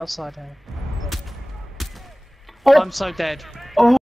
Outside here. Oh. I'm so dead. Oh.